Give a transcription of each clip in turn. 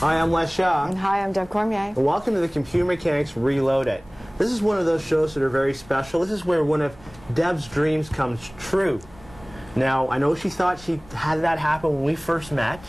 Hi, I'm Les Shaw. And hi, I'm Deb Cormier. And welcome to the Computer Mechanics Reloaded. This is one of those shows that are very special. This is where one of Deb's dreams comes true. Now, I know she thought she had that happen when we first met,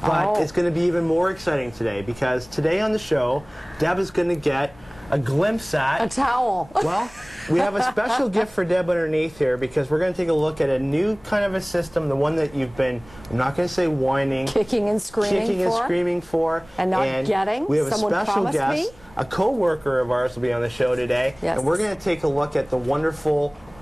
but Oh. it's going to be even more exciting today because today on the show, Deb is going to get a glimpse at A towel. well, we have a special gift for Deb underneath here because we're going to take a look at a new kind of a system, the one that you've been, I'm not going to say whining, Kicking and screaming kicking and for. screaming for. And not getting. We have a special guest, me. a co-worker of ours will be on the show today. Yes. And we're going to take a look at the wonderful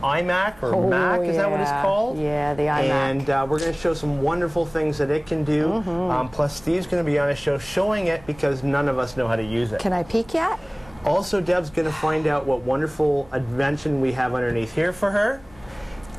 iMac or Oh, Mac, is that what it's called? Yeah, the iMac. And uh, we're going to show some wonderful things that it can do. Mm-hmm. Um, plus, Steve's going to be on a show showing it because none of us know how to use it. Can I peek yet? Also, Deb's going to find out what wonderful invention we have underneath here for her.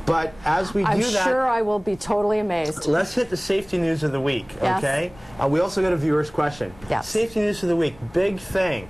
But as we I'm do that, I'm sure I will be totally amazed. let's hit the safety news of the week, Yes. okay? Uh, we also got a viewer's question. Yes. Safety news of the week, big thing.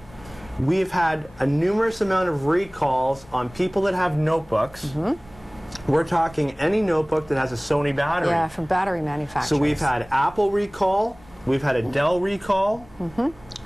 We've had a numerous amount of recalls on people that have notebooks. Mm-hmm. We're talking any notebook that has a Sony battery. Yeah, from battery manufacturers. So we've had Apple recall, we've had a Dell recall,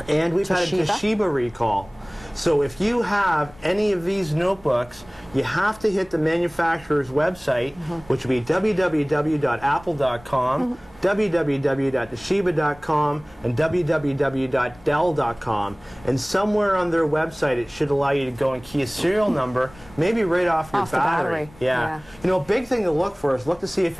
and we've had a Toshiba. Toshiba recall. So if you have any of these notebooks, you have to hit the manufacturer's website, mm-hmm. which would be www.apple.com, mm-hmm. www.toshiba.com, and www.dell.com. And somewhere on their website, it should allow you to go and key a serial number, maybe right off your Off the battery, Yeah. yeah. You know, a big thing to look for is look to see if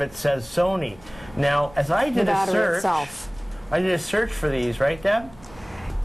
it says Sony. Now, as I the did a search, itself. I did a search for these, right, Deb?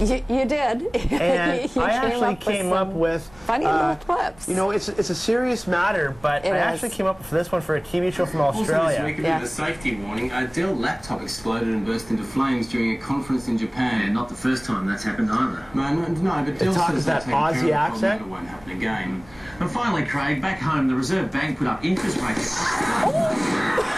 You, you did. And You I actually up came up with funny uh, little clips. You know, it's it's a serious matter, but It I is. actually came up with this one for a TV show from Australia. Also this week, a bit Yeah. of a safety warning. A Dell laptop exploded and burst into flames during a conference in Japan. And not the first time that's happened either. No, no, no, but Dell says is that take care of Aussie accent? It won't happen again. And finally, Craig, back home, the Reserve Bank put up interest rates.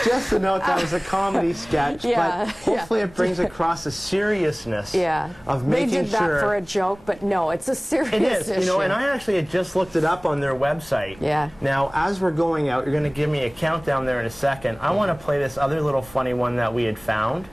Just to note that was a comedy sketch, Yeah, but hopefully it brings across the seriousness yeah. of they did that sure for a joke, but no, it's a serious It is, issue. you know, and I actually had just looked it up on their website. Yeah. Now, as we're going out, you're going to give me a countdown there in a second. I want to play this other little funny one that we had found,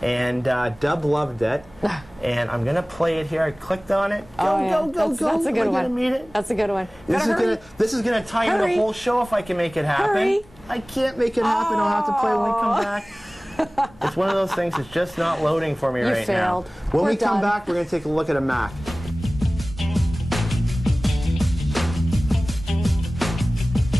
and uh, Deb loved it, and I'm going to play it here. I clicked on it. Go, Oh, yeah. go, go, that's, go. That's a good I one. gonna meet it? That's a good one. This Gotta is hurry. gonna this is gonna tie in the whole show if I can make it happen. Hurry. I can't make it happen. I'll have to play when we come oh. back. it's one of those things that's just not loading for me You right failed. now. When We're we come done. back, we're gonna take a look at a Mac.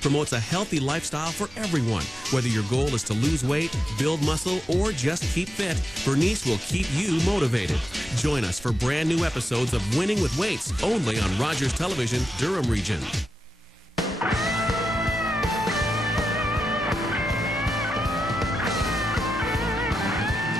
Promotes a healthy lifestyle for everyone. Whether your goal is to lose weight, build muscle, or just keep fit, Bernice will keep you motivated. Join us for brand new episodes of Winning with Weights only on Rogers Television, Durham Region.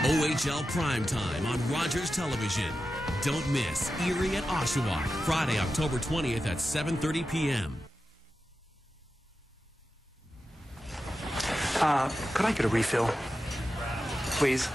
OHL Prime Time on Rogers Television. Don't miss Erie at Oshawa, Friday, October 20th at 7:30 p.m. Uh, could I get a refill? Please.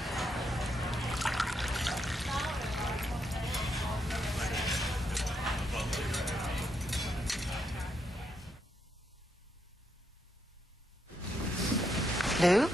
Luke,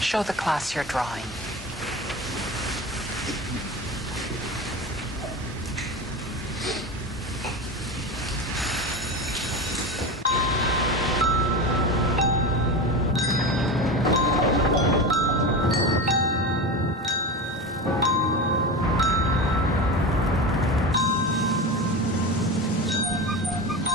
show the class your drawing.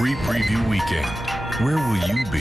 Free Preview Weekend. Where will you be?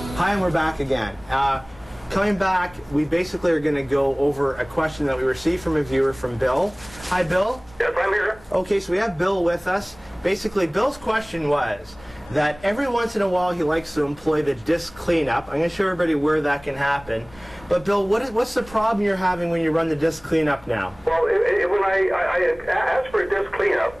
Hi, and we're back again. Uh, coming back, we basically are going to go over a question that we received from a viewer from Bill. Hi, Bill. Yes, I'm here. Okay, so we have Bill with us. Basically, Bill's question was, that every once in a while he likes to employ the disk cleanup. I'm going to show everybody where that can happen. But Bill, what is, what's the problem you're having when you run the disk cleanup now? Well, it, it, when I, I, I ask for a disk cleanup,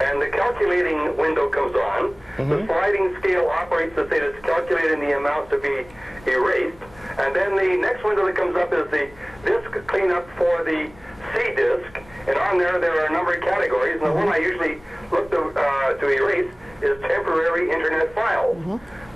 and the calculating window comes on, the mm-hmm. sliding scale operates to say that it's calculating the amount to be erased, and then the next window that comes up is the disk cleanup for the C disk, and on there there are a number of categories, and the one I usually look to, uh, to erase is temporary internet files.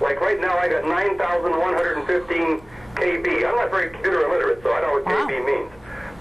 Like right now I got 9,115 KB. I'm not very computer illiterate, so I don't know what Wow. KB means.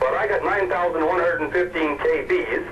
But I got 9,115 KBs.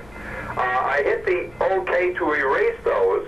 Uh, I hit the OK to erase those,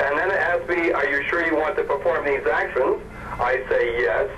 and then it asks me, are you sure you want to perform these actions? I say yes.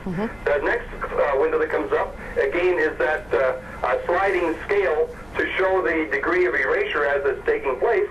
The next uh, window that comes up, again, is that uh, uh, sliding scale to show the degree of erasure as it's taking place,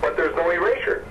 but there's no erasure.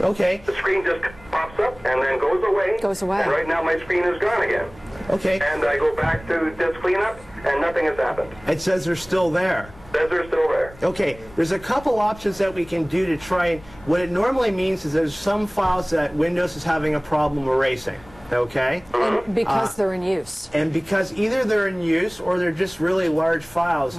Okay, The screen just pops up and then goes away. Goes away. And right now my screen is gone again. okay. And I go back to disk cleanup, and nothing has happened. It says they're still there. Says they're still there. Okay, there's a couple options that we can do to try and, what it normally means is there's some files that Windows is having a problem erasing, okay? And uh, because they're in use. And because either they're in use or they're just really large files,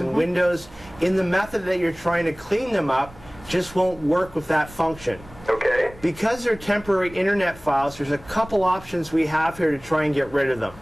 and mm-hmm. Windows, in the method that you're trying to clean them up, just won't work with that function. Okay. Because they're temporary internet files, there's a couple options we have here to try and get rid of them.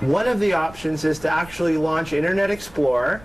One of the options is to actually launch Internet Explorer,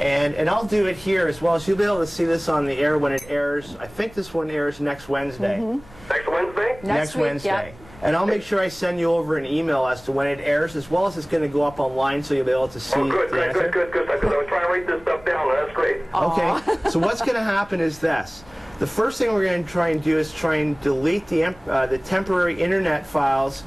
and, and I'll do it here as well, so you'll be able to see this on the air when it airs. I think this one airs next Wednesday. Mm-hmm. Next Wednesday? Next week, Wednesday. yep. And I'll make sure I send you over an email as to when it airs, as well as it's going to go up online so you'll be able to see Oh, good, the good, answer. good, good, good. Because I was trying to write this stuff down. That's great. Okay, so what's going to happen is this. The first thing we're going to try and do is try and delete the, uh, the temporary internet files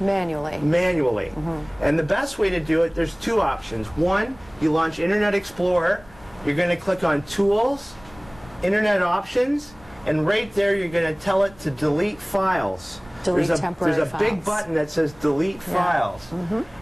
Manually. manually. And the best way to do it, there's two options. One, you launch Internet Explorer. You're going to click on Tools, Internet Options, and right there you're going to tell it to delete files. Delete there's a, temporary There's a big button that says Delete Files.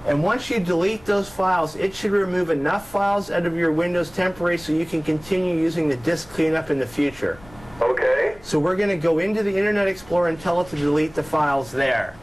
And once you delete those files, it should remove enough files out of your Windows temporary so you can continue using the disk cleanup in the future. Okay. So we're going to go into the Internet Explorer and tell it to delete the files there.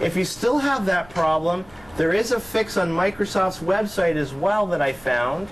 If you still have that problem, there is a fix on Microsoft's website as well that I found,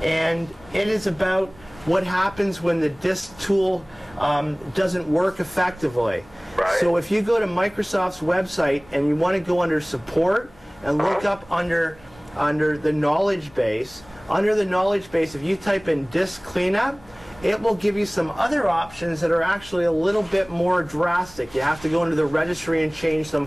and it is about what happens when the disk tool um, doesn't work effectively. Right. So if you go to Microsoft's website and you want to go under support and look up under under the knowledge base, under the knowledge base, if you type in disk cleanup, it will give you some other options that are actually a little bit more drastic. You have to go into the registry and change some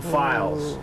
files.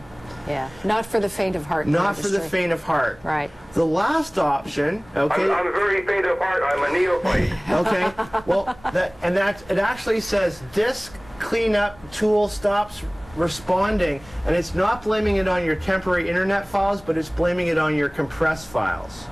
Yeah. Not for the faint of heart. Not for the faint of heart. Right. The last option, I'm, okay, I'm very faint of heart. I'm a neophyte. okay, well, that and that it actually says disk cleanup tool stops responding, and it's not blaming it on your temporary internet files, but it's blaming it on your compressed files.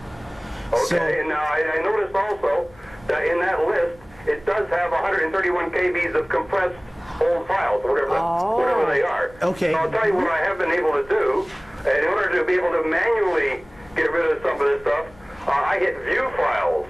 Okay. and now I, I noticed also that in that list, it does have 131 KBs of compressed old files, whatever, Oh. whatever they are. Okay. So I'll tell you what I have been able to do. In order to be able to manually get rid of some of this stuff, uh, I hit View Files.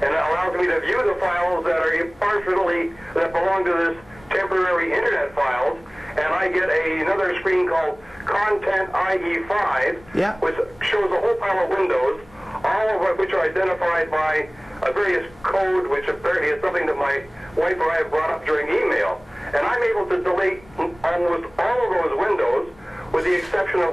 And it allows me to view the files that are partially, that belong to this temporary internet files. And I get a, another screen called Content IE5, Yeah. which shows a whole pile of windows, all of which are identified by a various code, which apparently is something that my wife or I have brought up during email. And I'm able to delete almost all of those windows, with the exception of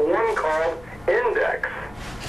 one called Index.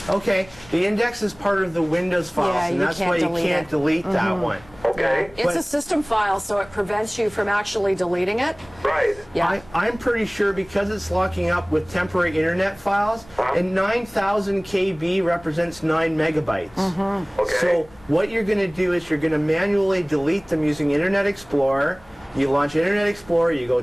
Okay, the index is part of the Windows files, Yeah, and that's can't why you can't it. delete that mm-hmm. one. Okay? It's But- a system file, so it prevents you from actually deleting it. Right. Yeah. I, I'm pretty sure because it's locking up with temporary internet files, uh-huh. and 9,000 KB represents 9 megabytes. Mm-hmm. Okay. So what you're going to do is you're going to manually delete them using Internet Explorer. You launch Internet Explorer, you go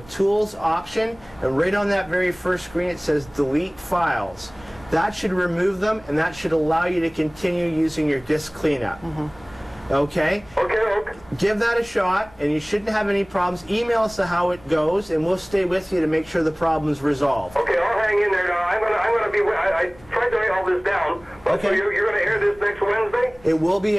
Tools, Option, and right on that very first screen it says Delete Files. That should remove them, and that should allow you to continue using your disk cleanup. Mm-hmm. Okay? Okay, okay. give that a shot and you shouldn't have any problems. Email us how it goes and we'll stay with you to make sure the problem's resolved. Okay, I'll hang in there now. I'm gonna, I'm gonna be. I, I tried to write all this down. But Okay. so you're, you're gonna air this next Wednesday? It will be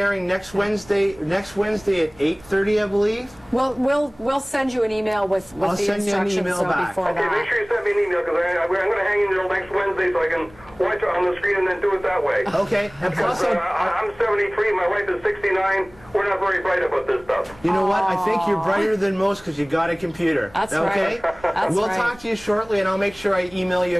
airing next Wednesday. Next Wednesday at 8:30, I believe. We'll, we'll, we'll send you an email with, with I'll the send you an instructions email though back. before Okay, make sure you send me an email because I'm going to hang in until next Wednesday so I can watch it on the screen and then do it that way. Okay. And Because plus, uh, I- I- I'm 73, my wife is 69. We're not very bright about this stuff. you know what? I think you're brighter than most because you got a computer. That's okay? right. That's we'll right. talk to you shortly, and I'll make sure I email you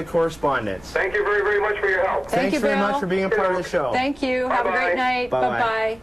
a correspondence. Thank you very, very much for your help. Thank Thanks you, very Bill. much for being a part of the show. Thank you. Have a Bye-bye. great night. Bye-bye.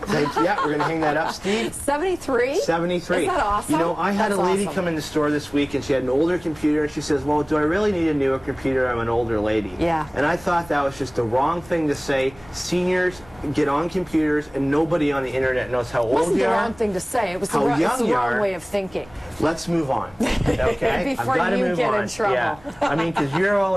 Bye-bye. Thank you. Yeah, we're gonna hang that up, Steve. 73? 73. Is that awesome? You know, I had That's a lady awesome. come in the store this week and she had an older computer and she says, Well, do I really need a newer computer? I'm an older lady. Yeah. And I thought that was just the wrong thing to say. Seniors get on computers and nobody on the internet knows how It old wasn't you the are. wrong thing to say. It was the, How wrong, young the wrong are. way of thinking. Let's move on. Okay? Before I've got to you move get in on. trouble. Yeah. I mean, because you're all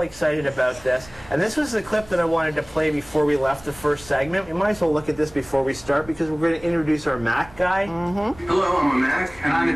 excited about this. And this was the clip that I wanted to play before we left the first segment. We might as well look at this before we start because we're going to introduce our Mac guy. Mm-hmm. Hello, I'm a Mac, and I'm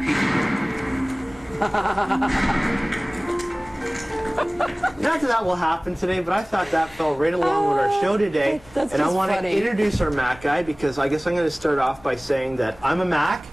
a Not that that will happen today, but I thought that fell right along with our show today. That's and I want to introduce our Mac guy because I guess I'm going to start off by saying that I'm a Mac.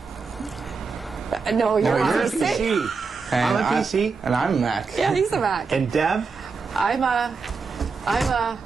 Uh, No, you're You're a PC. PC. I'm a I- PC. and I'm Mac. Yeah, he's a Mac. And Deb? I'm a, I'm a, I'm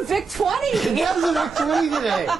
a Vic 20. Deb's a Vic 20 today.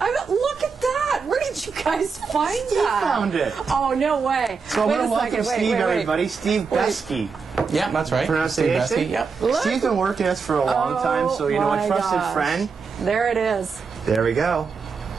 I'm a, look at that. Where did you guys find Steve that? found it. Oh, no way. So I want to welcome. Wait, Steve, wait, wait. everybody. Steve Wait. Besky. Yeah, that's right. Pronunciation? Steve Besky, Yep. Look. Steve's been working with us for a long time, so you know, Oh, a trusted gosh. friend. There it is. There we go.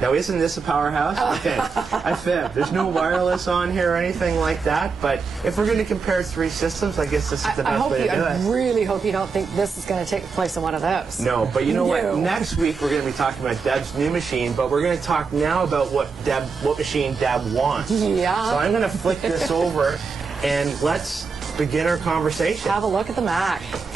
Now, isn't this a powerhouse? Okay, I fib. There's no wireless on here or anything like that, but if we're going to compare three systems, I guess this is the I best hope way you, to do it. I it. really hope you don't think this is going to take place of one of those. No, but you know what? Next week we're going to be talking about Deb's new machine, but we're going to talk now about what Deb, what machine Deb wants. Yeah. So I'm going to flick this over, and let's begin our conversation. Have a look at the Mac.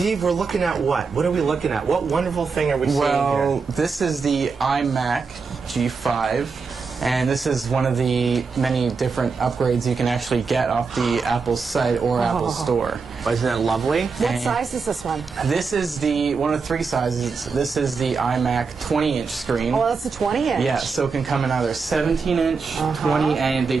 Steve, we're looking at what? What are we looking at? What wonderful thing are we seeing Well, here? this is the iMac G5, and this is one of the many different upgrades you can actually get off the Apple site or Apple Oh. Store. Isn't that lovely? What And- size is this one? This is the one of three sizes. This is the iMac 20-inch screen. Oh, that's a 20 inch. Yeah, so it can come in either 17 inch, uh-huh. 20, and they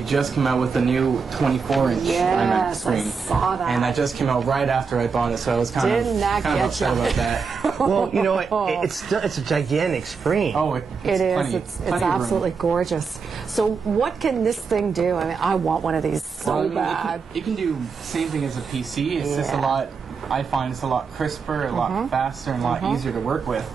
just came out with the new 24 inch iMac Yes, I screen. saw that. And that just came out right after I bought it, so I was kind Didn't of that kind of upset ya? about that. Well, you know, it, it's still, it's a gigantic screen. Oh, it, It it's. Plenty, it's plenty it's of room. absolutely gorgeous. So, what can this thing do? I mean, I want one of these so Well, I mean, bad. It can, it can do same thing as a PC. It's just a lot. I find it's a lot crisper, a lot mm-hmm. faster, and a lot mm-hmm. easier to work with.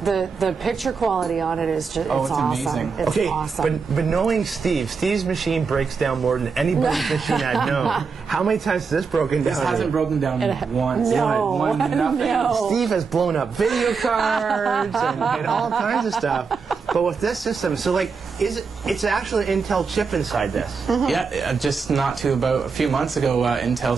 The the picture quality on it is just Oh, it's, it's awesome. amazing. It's Okay, awesome. but but knowing Steve, Steve's machine breaks down more than anybody's machine I've known. How many times has this broken This down? hasn't broken down once. no, One, nothing. no. Steve has blown up video cards and, and all kinds of stuff. But with this system, so like, is it? It's actually an Intel chip inside this. Yeah, uh, just not too about a few months ago, uh, Intel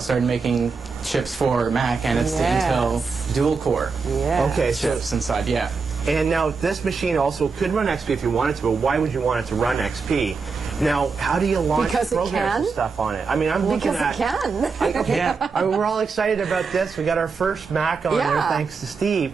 started making chips for Mac, and it's Yes. the Intel dual core Yeah. Okay, so chips inside. Yeah. and now this machine also could run XP if you wanted to, but why would you want it to run XP? Now, how do you launch Because programs and stuff on it? I mean, I'm looking Because it can. I- okay, Yeah. I mean, we're all excited about this. We got our first Mac on there thanks to Steve.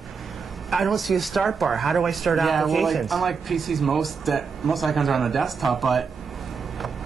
I don't see a start bar. How do I start Yeah, well, like, applications? unlike PCs, most de- most icons are on the desktop, but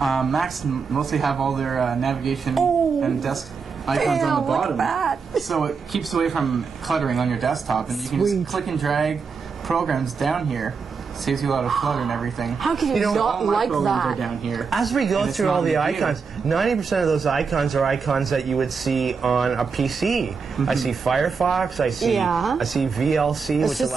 um, Macs mostly have all their uh, navigation and desk icons Bam, on the look at bottom. that. So it keeps away from cluttering on your desktop, and you can just click and drag programs down here. Saves you a lot of clutter and everything. How can you, You know, not all like programs that? are down here. As we go through all the icons, 90% of those icons are icons that you would see on a PC. I mm-hmm. see Firefox, I see Yeah. I see VLC, It's which allows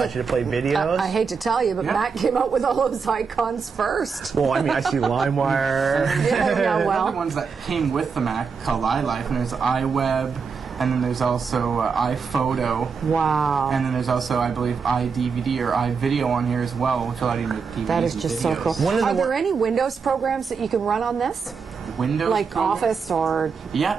that- you to play videos. I, I hate to tell you, but Yeah. Mac came out with all those icons first. well, I mean, I see LimeWire. Yeah, yeah, There are other well, ones that came with the Mac called iLife, and there's iWeb, and then there's also uh, iPhoto, wow. and then there's also, I believe, iDVD or iVideo on here as well, which allow you to make DVDs That is and just so cool. One of the Are there any Windows programs that you can run on this? Windows Like program- Office or Yeah,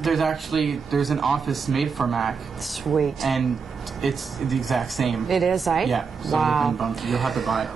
there's actually there's an Office made for Mac, Sweet? and it's the exact same. It is, eh? Yeah. So you Wow. you'll have to buy it.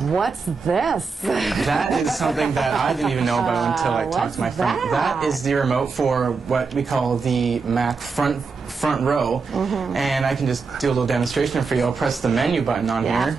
What's this? That is something that I didn't even know about until I Uh, talked to my friend. that? that is the remote for what we call the Mac front front row, Mm-hmm. and I can just do a little demonstration for you. I'll press the menu button on Yeah. here,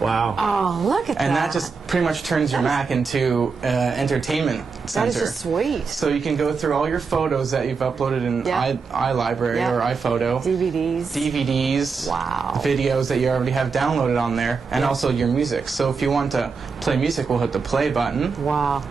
Wow. Oh, look at and that. And that just pretty much turns your Mac into uh, entertainment That center. is just sweet. So you can go through all your photos that you've uploaded in Yeah. i iLibrary Yeah. or iPhoto. DVDs. DVDs, Wow. videos that you already have downloaded on there, and also your music. So if you want to play music, we'll hit the play button. Wow.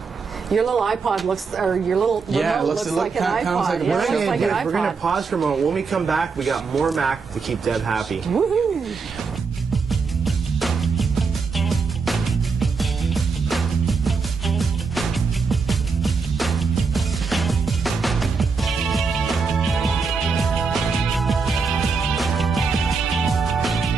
Your little iPod looks, or your little Yeah, remote looks- looks, it look- like an kinda- iPod. like yeah, What it looks gonna like an is we're gonna pause for a moment. When we come back, we got more Mac to keep Deb happy. Woohoo!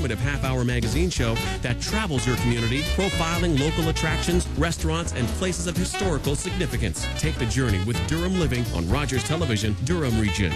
Informative half-hour magazine show that travels your community, profiling local attractions, restaurants, and places of historical significance. Take the journey with Durham Living on Rogers Television, Durham Region.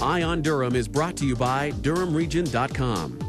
Eye on Durham is brought to you by DurhamRegion.com.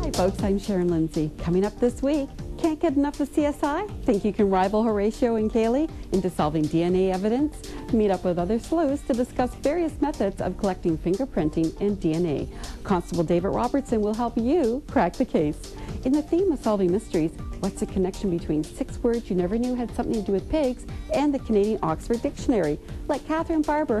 Hi, folks. I'm Sharon Lindsay. Coming up this week, can't get enough of CSI? Think you can rival Horatio and Calleigh into solving DNA evidence? Meet up with other sleuths to discuss various methods of collecting fingerprinting and DNA. Constable David Robertson will help you crack the case. In the theme of solving mysteries, what's the connection between six words you never knew had something to do with pigs and the Canadian Oxford Dictionary? Let Katherine Barber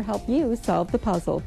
help you solve the puzzle.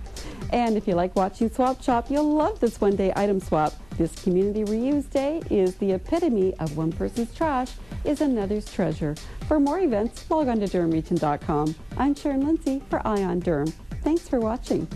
And if you like watching Swap Shop, you'll love this one day item swap. This community reuse day is the epitome of one person's trash is another's treasure. For more events, log on to DurhamRegion.com. I'm Sharon Lindsay for Eye on Durham. Thanks for watching.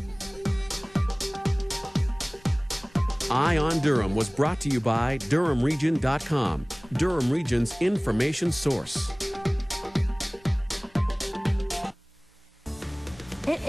Eye on Durham was brought to you by DurhamRegion.com, Durham Region's information source.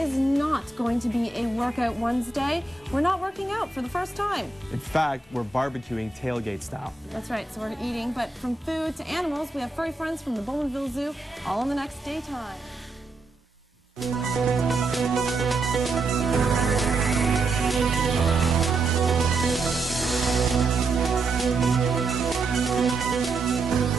Is not going to be a workout Wednesday. We're not working out for the first time. In fact, we're barbecuing tailgate style. That's right, so we're eating, but from food to animals, we have furry friends from the Bowmanville Zoo, all in the next daytime.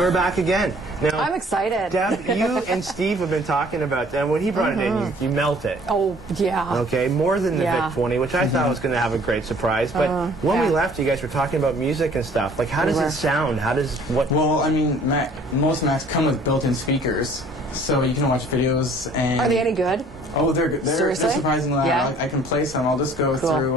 And we're back again. Now, I'm excited. Deb, you and Steve have been talking about that. When he brought it in, you, you melt it. Oh, yeah. Okay, more than the Yeah. Vic 20, which I thought was going to have a great surprise. But Uh, when we left, you guys were talking about music and stuff. Like, how We does were. it sound? How does what? Well, I mean, Mac, most Macs come with built-in speakers, so you can watch videos and. Are they any good? Oh, they're good. They're, they're surprisingly loud. Yeah? I, I can play some. I'll just go Cool. through.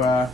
Uh,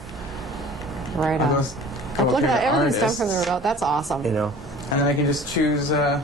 Right I'll on. just look at that. to Everything's done from the remote. That's awesome. You know. And then I can just choose. Uh,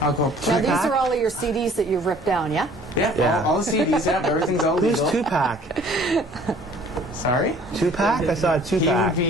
I'll go. Now, Tupac. these are all of your CDs that you've ripped down, yeah? Yeah, Yeah. All, all the CDs. Yeah, everything's all Who's legal. Tupac? Sorry. Tupac? I saw He Tupac. He would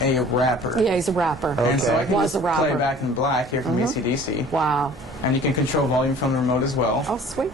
be a a rapper. Yeah, he's a rapper. And so I can Was just a play rapper. back in black here from Mhm. ACDC. Wow. And you can control volume from the remote as well. Oh, sweet.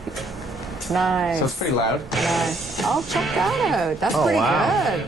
Nice. So it's pretty loud. Nice. Oh, check that out. That's Oh, pretty wow. good.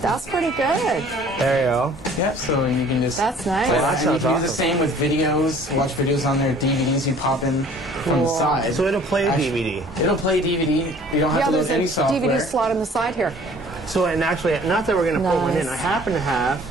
That's pretty good. There you go. Yeah, so you can just. That's nice. play Well, that and you sounds can do the same with videos. Watch videos on there, DVDs you pop in from the Cool. side. So it'll play a DVD. It'll play DVD. You don't have Yeah, to there's load a any software. DVD slot on the side here. So, and actually, not that we're going to put one in. I happen to have.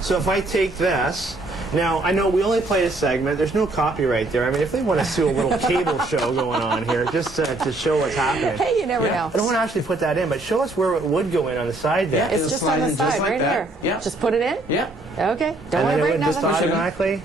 So if I take this. Now, I know we only played a segment. There's no copyright there. I mean, if they want to sue a little cable show going on here just to, to show what's happening. Hey, you never know. I don't want to actually put that in, but show us where it would go in on the side there. Yeah, It's it'll just on the in just side, like right that. here. Yeah. Just put it in? Yeah. Okay. Don't and want then to it break would just automatically.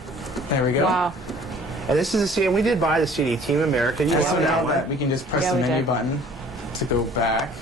There we go. Wow. And this is the CD. We did buy the CD, Team America. You And so that now one. that we can just press Yeah, the menu did. button to go back.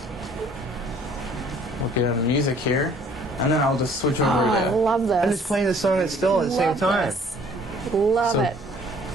We'll get on the music here. And then I'll just switch Oh, over I love this. I'm just playing the song it's still at the same Love time. this. Love So- it.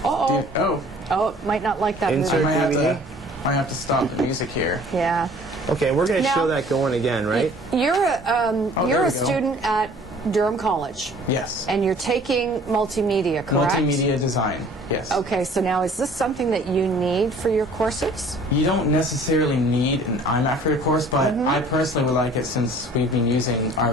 Uh-oh. Dude, oh, Oh, might not like that I Insert movie. might have, to, DVD? might have to stop the music here. Yeah. Okay, we're going to show that going again, right? You're a, um, Oh, you're a go. student at Durham College, Yes. and you're taking multimedia, correct? Multimedia design. Yes. Okay, so now is this something that you need for your courses? You don't necessarily need an iMac for your course, but Mm-hmm. I personally would like it since we've been using our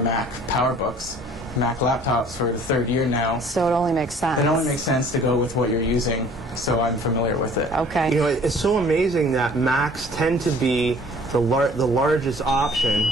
Mac PowerBooks. Mac laptops for the third year now. So it only makes sense. It only makes sense to go with what you're using, so I'm familiar with it. Okay. You know, it's so amazing that Macs tend to be the lar- the largest option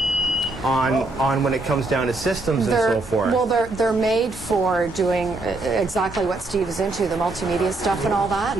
on on when it comes down to systems and They're, so forth. well, they're they're made for doing uh, exactly what Steve is into, the multimedia stuff and all that.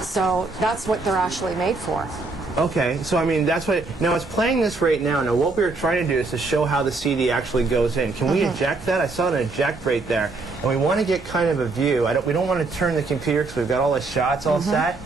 So that's what they're actually made for. Okay, so I mean that's what. Now it's playing this right now. Now what we were trying to do is to show how the CD actually goes in. Can we Mhm. eject that? I saw an eject right there, and we want to get kind of a view. I don't. We don't want to turn the computer because we've got all the shots all Mhm. set.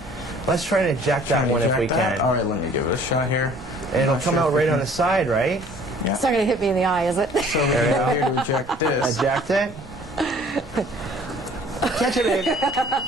Let's try and eject that Trying to one if we that? can. All right, let me give it a shot here. And it'll come sure out right on the side, right? Yeah. It's not going to hit me in the eye, is it? So we There we go go. here to eject this. Eject it. Catch it, babe.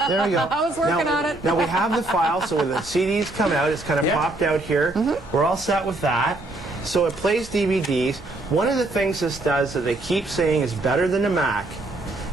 There we go. I was working now, on it. now we have the file, so when the CDs come out, it's kind of Yeah. popped out here. Mm-hmm. We're all set with that. So it plays DVDs. One of the things this does that they keep saying is better than a Mac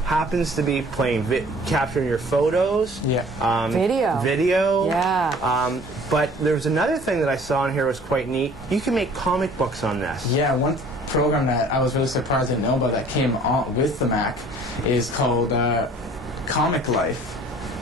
happens to be playing, vi- capturing your photos. Yeah. Um, Video. Video. Yeah. Um, but there's another thing that I saw in here was quite neat. You can make comic books on this. Yeah, one program that I was really surprised I didn't know about that came on with the Mac is called uh, Comic Life.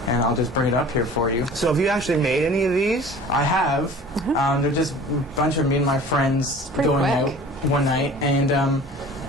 And I'll just bring it up here for you. So have you actually made any of these? I have. Um, they're just a bunch of me and my friends going quick. out one night, and um,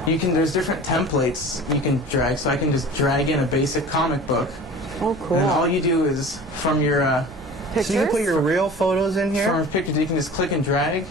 you can. There's different templates you can drag. So I can just drag in a basic comic book, Oh, cool. and all you do is from your uh, So you can put your real photos in here? from pictures, you can just click and drag,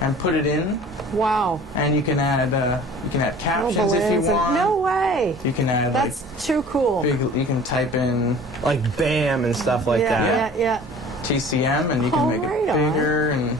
and put it in, Wow. and you can add uh, you can add captions if you balloons and- want. No way. You can add That's too cool. big. You can type in Like BAM and stuff like yeah, that. yeah, yeah. TCM, and you can Oh, make right it on. bigger, and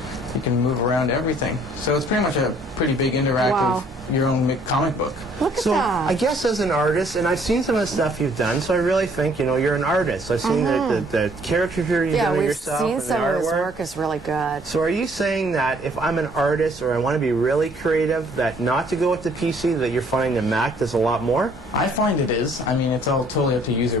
you can move around everything. So it's pretty much a pretty big interactive Wow. your own comic book. Look at So that. I guess as an artist, and I've seen some of the stuff you've done, so I really think you know you're an artist. I've seen the, the, the caricature you've Mm-hmm. yeah, done of we've yourself seen some of his work is really good. So are you saying that if I'm an artist or I want to be really creative, that not to go with the PC, that you're finding the Mac does a lot more? I find it is. I mean, it's all totally up to user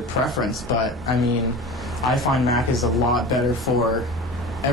preference, but I mean, I find Mac is a lot better for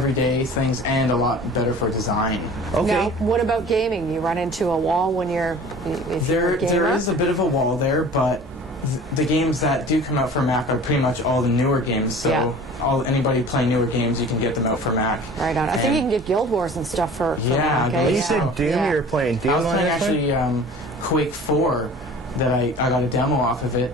everyday things and a lot better for design. Okay. Now, what about gaming? You run into a wall when you're if you're There, a gamer. there is a bit of a wall there, but th- the games that do come out for Mac are pretty much all the newer games. So Yeah. all anybody playing newer games, you can get them out for Mac. right on. I think you can get Guild Wars and stuff for, for Yeah, Mac, I eh? believe You yeah. said Doom. Yeah. You were playing Doom I was playing one? actually um, Quake 4 that I, I got a demo off of it,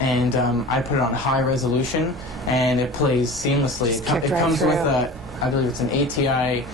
and um, I put it on high resolution, and it plays seamlessly. Just It, com- kicked it right comes through. with a, I believe it's an ATI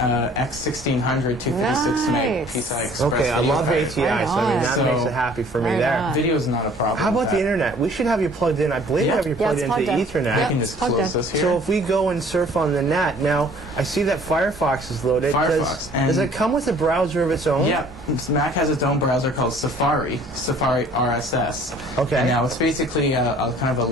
uh, X1600 256 meg Nice. PCI Express. Okay, I love card. ATI, so I mean that So- makes it happy for me Right there. on. Video's not a problem. How about the internet? We should have you plugged in. I believe we have you plugged it's into plugged in. Ethernet. I Yeah. can just plugged close in. this here. So if we go and surf on the net, now I see that Firefox is loaded. Firefox, Does, and- does it come with a browser of its own? Yeah, Mac has its own browser called Safari, Safari RSS. Okay. And now it's basically a, a kind of a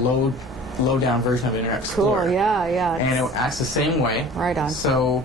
low, low down version of Internet Explorer. Cool. Yeah, yeah. And it acts the same way. Right on. So,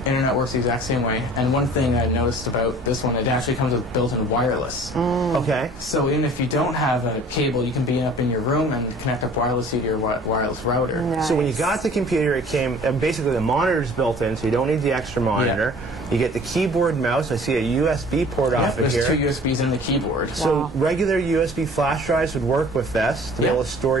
internet works the exact same way. And one thing I noticed about this one, it actually comes with built-in wireless. Mm. Okay. So even if you don't have a cable, you can be up in your room and connect up wirelessly to your wi- wireless router. So when you got the computer, it came and basically the monitor's built in, so you don't need the extra monitor. You get the keyboard, mouse. I see a USB port Yep, off of here. there's two USBs in the keyboard. So Wow. regular USB flash drives would work with this to be able to store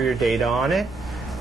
your data on it.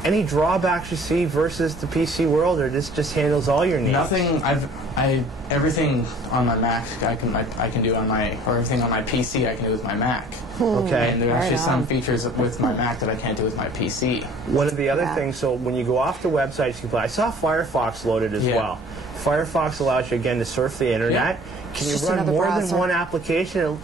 Any drawbacks you see versus the PC world, or this just handles all your needs? Nothing. I've I everything on my Mac I can I, I can do on my or everything on my PC I can do with my Mac. Okay. And there are Right actually some features with my Mac that I can't do with my PC. One of the other Yeah. things, so when you go off the websites, you can play. I saw Firefox loaded as Yeah. well. Firefox allows you again to surf the internet. Yeah. Can you run more browser. than one application? It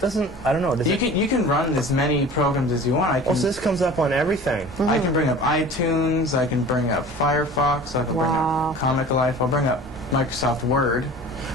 doesn't. I don't know. Does You it? can you can run as many programs as you want. I Oh, can so this comes up on everything. I can bring up iTunes. I can bring up Firefox. I can Wow. bring up Comic Life. I'll bring up Microsoft Word.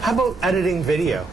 How about editing video?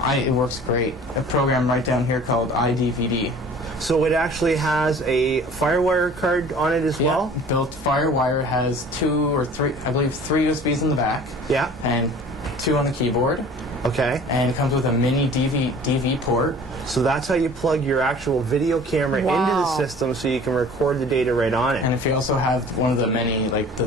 I, it works great. A program right down here called iDVD. So it actually has a FireWire card on it as well. Built FireWire has two or three, I believe, three USBs in the back Yeah. and two on the keyboard. Okay. And it comes with a mini DV DV port. So that's how you plug your actual video camera into the system, so you can record the data right on it. And if you also have one of the many, like the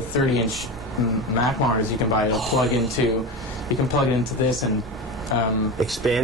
30 inch Mac monitors you can buy, it'll plug into, you can plug it into this and um,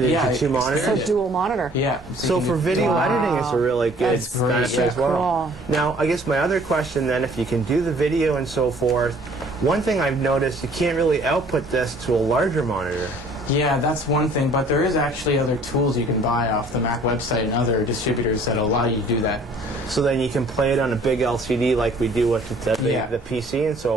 it yeah, to two monitors? So dual monitor. Yeah. So you can for video Wow. editing, it's a really good That's benefit great. as well. Cool. Now, I guess my other question then, if you can do the video and so forth, one thing I've noticed, you can't really output this to a larger monitor. Yeah, that's one thing, but there is actually other tools you can buy off the Mac website and other distributors that allow you to do that. So then you can play it on a big LCD like we do with the, the, Yeah. the PC and so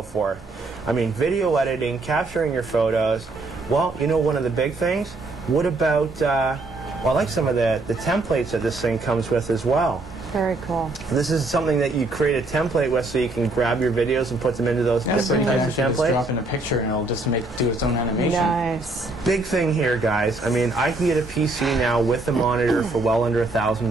forth. I mean, video editing, capturing your photos. Well, you know, one of the big things. What about? Uh, well, I like some of the the templates that this thing comes with as well. Very cool. This is something that you create a template with, so you can grab your videos and put them into those Yeah, so you different can types of actually just templates. drop in a picture and it'll just make do its own animation. Nice. Big thing here, guys. I mean, I can get a PC now with a monitor for well under a thousand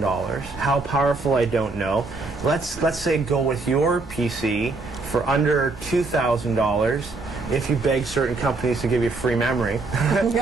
dollars. How powerful, I don't know. Let's let's say go with your PC for under two thousand dollars. If you beg certain companies to give you free memory, what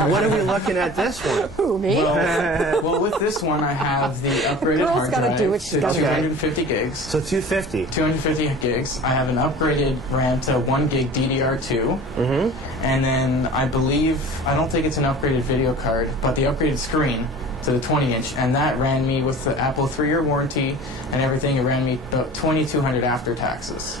are we looking at this one? Who, me? Well, well, with this one, I have the upgraded Girl's hard gotta drive do what she's to gotta do. 250 gigs. So 250. 250 gigs. I have an upgraded RAM to 1 gig DDR2. Mm-hmm. And then I believe, I don't think it's an upgraded video card, but the upgraded screen to the 20 inch. And that ran me with the Apple 3 year warranty and everything. It ran me about 2200 after taxes.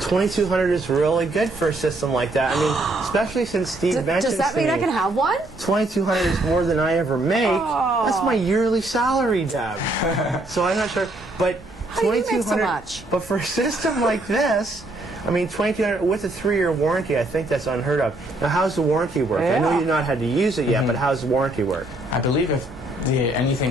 2200 is really good for a system like that. I mean, especially since Steve D- mentioned does that to mean I can have one? 2200 is more than I ever make. Oh. That's my yearly salary, Deb. so I'm not sure, but How do you make so 2200. much? But for a system like this, I mean, 2200 with a three-year warranty, I think that's unheard of. Now, how's the warranty work? I know you've not had to use it yet, mm-hmm. but how's the warranty work? I believe if the, anything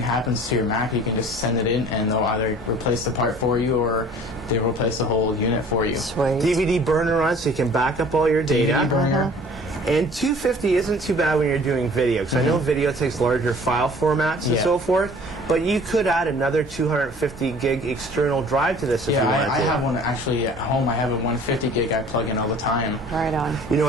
happens to your Mac, you can just send it in and they'll either replace the part for you or they'll replace the whole unit for you. Sweet. DVD burner on, so you can back up all your data. DVD burner. Uh-huh. And 250 isn't too bad when you're doing video, because I know mm-hmm. video takes larger file formats and Yeah. so forth. But you could add another 250 gig external drive to this if Yeah, you wanted I, I to. have one actually at home. I have a 150 gig I plug in all the time. Right on. You know,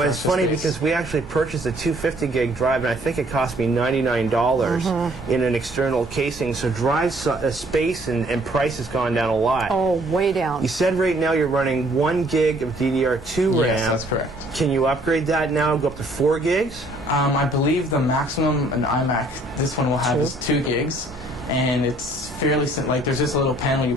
it's funny space. because we actually purchased a 250 gig drive, and I think it cost me $99 Mm-hmm. in an external casing. So drive so- uh, space and, and price has gone down a lot. Oh, way down. You said right now you're running one gig of DDR2 RAM. Yes, that's correct. Can you upgrade that now? Go up to four gigs? Um, I believe the maximum an iMac this one will have Two. is two gigs, and it's fairly sim- like there's just a little panel you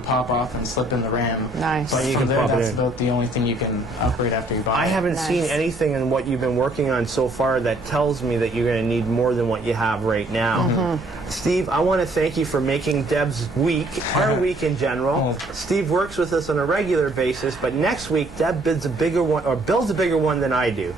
pop off and slip in the RAM. Nice. But You from can there, pop it that's in. about the only thing you can upgrade after you buy. I it. haven't Nice. seen anything in what you've been working on so far that tells me that you're going to need more than what you have right now. Mm-hmm. Steve, I want to thank you for making Deb's week, our week in general. Steve works with us on a regular basis, but next week Deb bids a bigger one or builds a bigger one than I do.